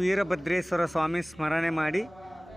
ವೀರಭದ್ರೇಶ್ವರ ಸ್ವಾಮಿ ಸ್ಮರಣೆ ಮಾಡಿ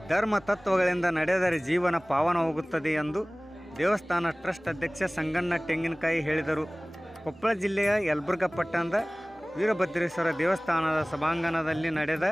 ಧರ್ಮ ತತ್ವಗಳಿಂದ ನಡೆದರೆ ಜೀವನ ಪಾವನ ಹೋಗುತ್ತದೆ ಎಂದು ದೇವಸ್ಥಾನ ಟ್ರಸ್ಟ್ ಅಧ್ಯಕ್ಷ ಸಂಗಣ್ಣ ತೆಂಗಿನಕಾಯಿ ಹೇಳಿದರು. ಕೊಪ್ಪಳ ಜಿಲ್ಲೆಯ ಯಲಬುರ್ಗ ಪಟ್ಟಣದ ವೀರಭದ್ರೇಶ್ವರ ದೇವಸ್ಥಾನದ ಸಭಾಂಗಣದಲ್ಲಿ ನಡೆದ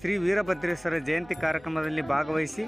ಶ್ರೀ ವೀರಭದ್ರೇಶ್ವರ ಜಯಂತಿ ಕಾರ್ಯಕ್ರಮದಲ್ಲಿ ಭಾಗವಹಿಸಿ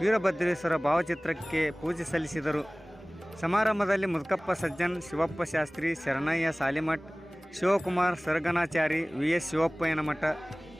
ವೀರಭದ್ರೇಶ್ವರ ಭಾವಚಿತ್ರಕ್ಕೆ ಪೂಜೆ ಸಲ್ಲಿಸಿದರು. ಸಮಾರಂಭದಲ್ಲಿ ಮುದುಕಪ್ಪ ಸಜ್ಜನ್, ಶಿವಪ್ಪ ಶಾಸ್ತ್ರಿ, ಶರಣಯ್ಯ ಸಾಲಿಮಠ್, ಶಿವಕುಮಾರ್ ಸರ್ಗನಾಚಾರಿ ವಿ ಎಸ್ ಶಿವಪ್ಪಯ್ಯನ ಮಠ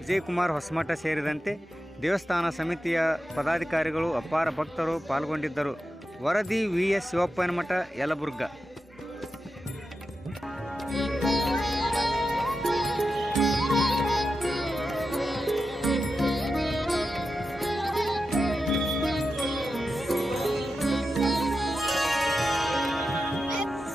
ವಿಜಯಕುಮಾರ್ ಹೊಸಮಠ ಸೇರಿದಂತೆ ದೇವಸ್ಥಾನ ಸಮಿತಿಯ ಪದಾಧಿಕಾರಿಗಳು ಅಪಾರ ಭಕ್ತರು ಪಾಲ್ಗೊಂಡಿದ್ದರು. ವರದಿ ವಿ ಎಸ್ ಶಿವಪ್ಪನಮಠ ಯಲಬುರ್ಗ.